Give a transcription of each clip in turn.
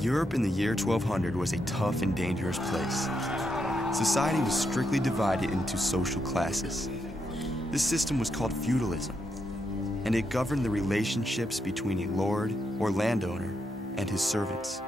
Europe in the year 1200 was a tough and dangerous place. Society was strictly divided into social classes. This system was called feudalism, and it governed the relationships between a lord or landowner and his servants.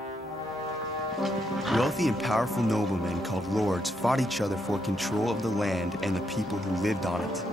Wealthy and powerful noblemen called lords fought each other for control of the land and the people who lived on it.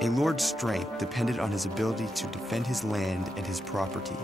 A lord's strength depended on his ability to defend his land and his property.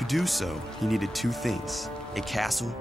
To do so, he needed two things, a castle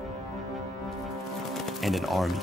and an army.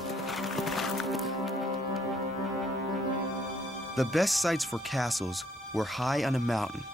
The best sites for castles were high on a mountain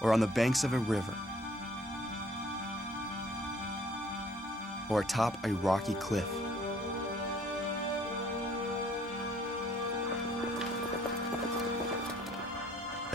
or on the banks of a river or atop a rocky cliff.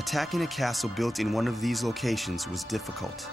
Attacking a castle built in one of these locations was difficult.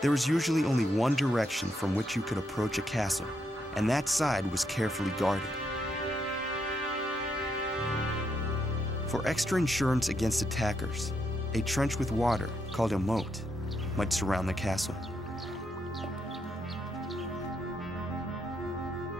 There was usually only one direction from which you could approach a castle, and that side was carefully guarded. For extra insurance against attackers, a trench with water, called a moat, might surround the castle.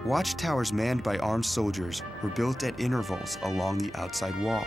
Watchtowers manned by armed soldiers were built at intervals along the outside wall.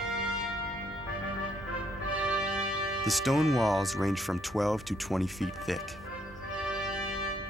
The stone walls ranged from 12 to 20 feet thick.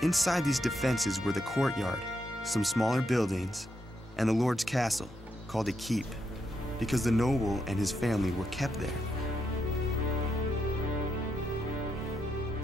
Inside these defenses were the courtyard, some smaller buildings, and the Lord's castle, called a keep, because the noble and his family were kept there.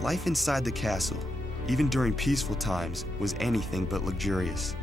Life inside the castle, even during peaceful times, was anything but luxurious.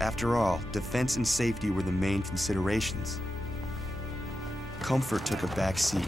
After all, defense and safety were the main considerations. Comfort took a back seat.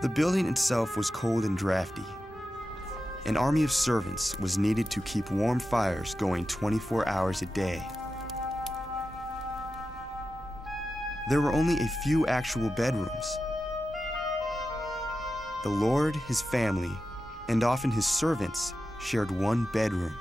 The building itself was cold and drafty. An army of servants was needed to keep warm fires going 24 hours a day. There were only a few actual bedrooms. The Lord, his family, and often his servants shared one bedroom.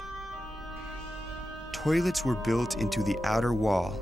Toilets were built into the outer wall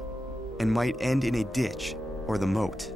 and might end in a ditch or the moat.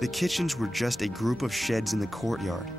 The kitchens were just a group of sheds in the courtyard.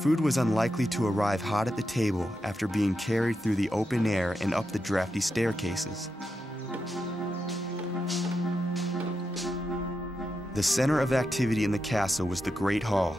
Food was unlikely to arrive hot at the table after being carried through the open air and up the drafty staircases. The center of activity in the castle was the Great Hall,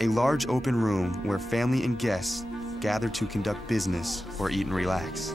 a large open room where family and guests gather to conduct business or eat and relax.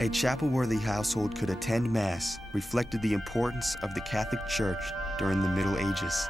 A chapel-worthy household could attend Mass reflected the importance of the Catholic Church during the Middle Ages.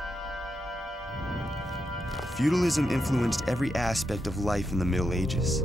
Feudalism influenced every aspect of life in the Middle Ages.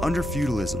Under feudalism,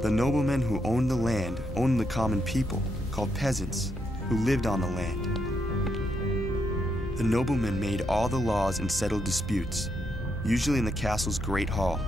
the noblemen who owned the land owned the common people, called peasants, who lived on the land. The noblemen made all the laws and settled disputes, usually in the castle's great hall.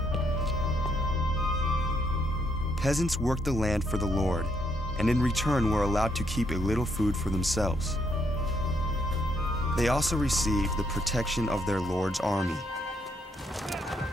Peasants worked the land for the Lord, and in return were allowed to keep a little food for themselves. They also received the protection of their Lord's army.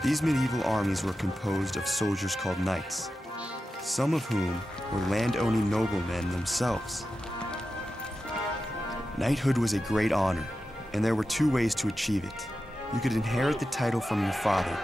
These medieval armies were composed of soldiers called knights, some of whom were land-owning noblemen themselves. Knighthood was a great honor, and there were two ways to achieve it. You could inherit the title from your father,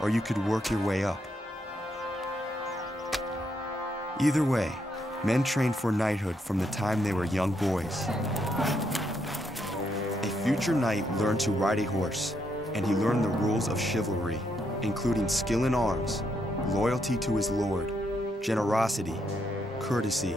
or you could work your way up. Either way, men trained for knighthood from the time they were young boys. A future knight learned to ride a horse, and he learned the rules of chivalry, including skill in arms, loyalty to his lord, generosity, courtesy,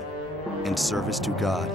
and service to God.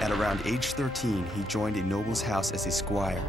At around age 13, he joined a noble's house as a squire,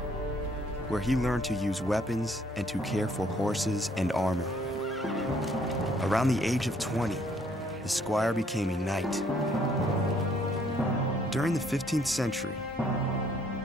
where he learned to use weapons and to care for horses and armor. Around the age of 20, the squire became a knight. During the 15th century,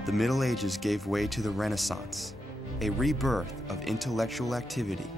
the Middle Ages gave way to the Renaissance, a rebirth of intellectual activity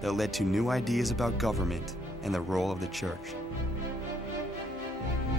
that led to new ideas about government and the role of the church.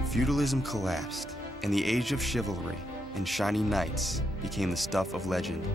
Feudalism collapsed, and the age of chivalry and shining knights became the stuff of legend.